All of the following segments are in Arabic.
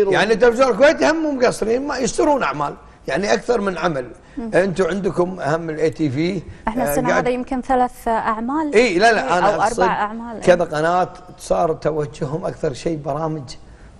يعني تلفزيون الكويت هم مو مقصرين ما يشترون أعمال. يعني أكثر من عمل. أنتم عندكم أهم ال ATV إحنا السنة هذا يمكن ثلاث أعمال. إي لا لا أنا أو أربع أعمال. كذا قناة صار توجههم أكثر شيء برامج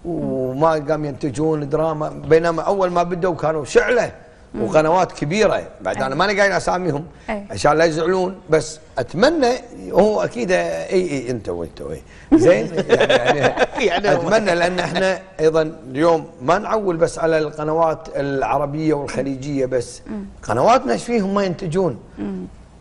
وما قام ينتجون دراما بينما أول ما بدوا كانوا شعلة. وقنوات كبيرة. بعد أنا ماني قايل أساميهم عشان لا يزعلون بس أتمنى هو أكيد إي إي أنت وانت اي زين؟ يعني, يعني, يعني أتمنى لأن إحنا أيضا اليوم ما نعول بس على القنوات العربية والخليجية بس. قنواتنا إيش فيهم؟ ما ينتجون.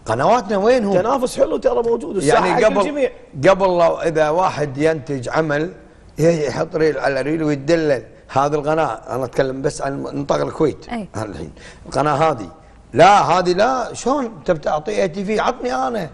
قنواتنا وين هو؟ تنافس حلو ترى موجود يعني قبل الجميع. قبل لو إذا واحد ينتج عمل يحط ريل على ريل ويدلل هذه القناة أنا أتكلم بس عن نطاق الكويت. أي. الحين. القناة هذه. لا هذه لا. شلون تبي تعطي ATV؟ عطني أنا.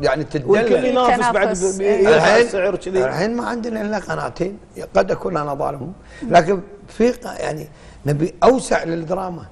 يعني تدلل. والكل ينافس بعد الحين كذي الحين ما عندنا إلا قناتين. قد أكون أنا ظالمهم. لكن في يعني نبي أوسع للدراما.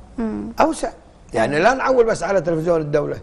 أوسع. يعني لا نعول بس على تلفزيون الدولة.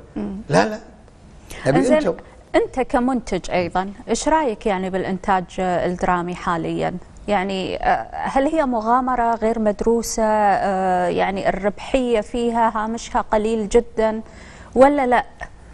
لا لا. نبي انت أنت كمنتج أيضا إيش رأيك يعني بالإنتاج الدرامي حاليا؟ يعني هل هي مغامرة غير مدروسة؟ يعني الربحية فيها هامشها قليل جدا ولا لا؟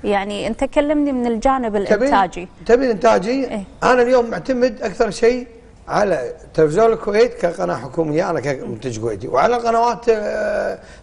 يعني أنت كلمني من الجانب الإنتاجي. تبي انتاجي إيه؟ أنا اليوم معتمد أكثر شيء على تلفزيون الكويت كقناة حكومية أنا كمنتج كويتي وعلى القنوات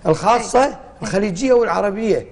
الخاصة إيه؟ الخليجية والعربية.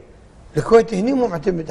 الكويت هني مو معتمد.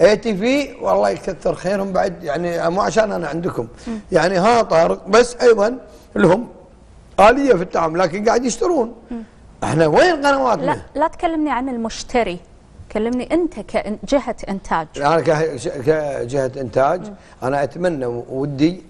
اي تي في والله يكثر خيرهم بعد يعني مو عشان أنا عندكم. يعني ها طارق بس أيضا لهم آلية في التعامل لكن قاعد يشترون. إحنا وين قنواتنا؟ لا لا تكلمني عن المشتري. كلمني أنت كجهه إنتاج. أنا كجهة إنتاج أنا أتمنى ودي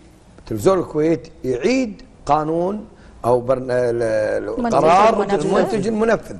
تلفزيون الكويت يعيد قانون أو قرار المنتج المنفذ.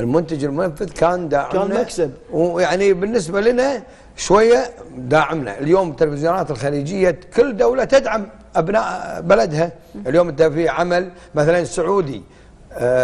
المنتج المنفذ كان داعمنا. كان مكسب. ويعني بالنسبة لنا شوية داعمنا. اليوم التلفزيونات الخليجية كل دولة تدعم أبناء بلدها. اليوم أنت في عمل مثلا سعودي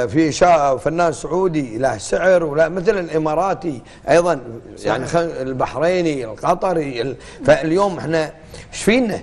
في شا فنان سعودي له سعر ولا مثل الإماراتي أيضا يعني البحريني القطري فاليوم إحنا إيش فينا؟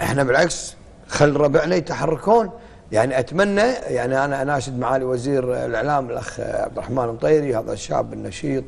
إحنا بالعكس خل ربعنا يتحركون. يعني أتمنى يعني أنا اناشد معالي وزير الإعلام الأخ عبد الرحمن المطيري هذا الشاب النشيط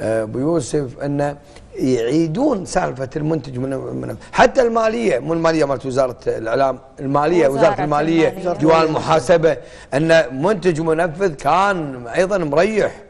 أبو يوسف انه يعيدون سالفة المنتج من حتى المالية مو المالية مالت وزارة الإعلام المالية وزارة, وزارة المالية, المالية. ديوان المحاسبه أن منتج منفذ كان أيضا مريح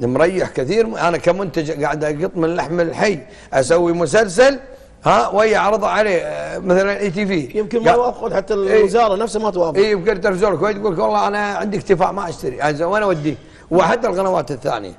مريح كثير أنا كمنتج قاعد أقط من لحم الحي أسوي مسلسل ها ويا عرضه عليه مثلا ATV. يمكن ما يوافقون حتى الوزارة إيه نفسها ما توافق إي يمكن تلفزيون الكويت يقول لك والله أنا عندي اكتفاء ما أشتري. يعني وين اوديه وحتى القنوات الثانية.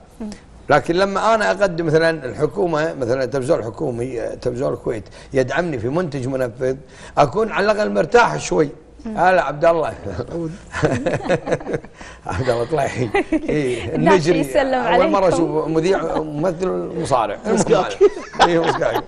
لكن لما أنا أقدم مثلا الحكومة مثلا التلفزيون الحكومي تلفزيون الكويت يدعمني في منتج منفذ أكون على الأقل مرتاح شوي. هلا عبد الله عبد الله طلعي اي النجري. أول مرة أشوف مذيع ممثل مصارع. مسكاك اي مسكاك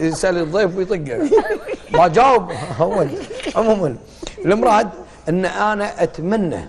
يسأل الضيف ويطقه. ما جاوب. هون عموما. المراد أن أنا أتمنى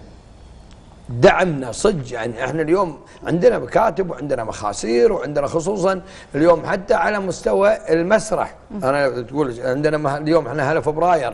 دعمنا صدق. يعني إحنا اليوم عندنا مكاتب وعندنا مخاسير وعندنا خصوصا اليوم حتى على مستوى المسرح. أنا تقول عندنا اليوم إحنا هلا فبراير.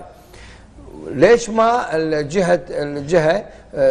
ليش ما الجهة الجهة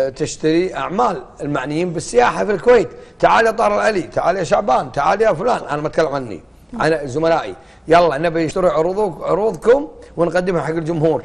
تشتري أعمال المعنيين بالسياحة في الكويت؟ تعال يا طارق العلي تعال يا شعبان تعال يا فلان أنا ما أتكلم عني. عن زملائي. يلا نبي نشتري عروضك عروضكم ونقدمها حق الجمهور.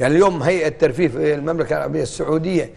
يعني اليوم هيئة الترفيه في المملكة العربية السعودية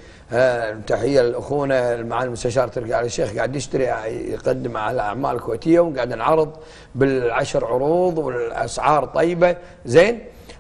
تحية لأخونا المعالي المستشار تركي علي الشيخ قاعد يشتري يقدم على أعمال كويتية وقاعد نعرض بالعشر عروض والأسعار طيبة. زين؟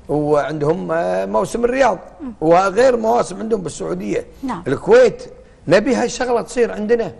وعندهم موسم الرياض. وغير مواسم عندهم بالسعودية. نعم. الكويت نبي هالشغله تصير عندنا.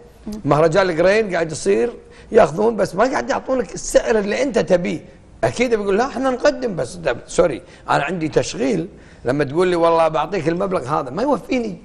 مهرجان القرين قاعد يصير ياخذون بس ما قاعد يعطونك السعر اللي انت تبيه. أكيد بيقول لا إحنا نقدم بس. سوري أنا عندي تشغيل. لما تقول لي والله بعطيك المبلغ هذا ما يوفيني.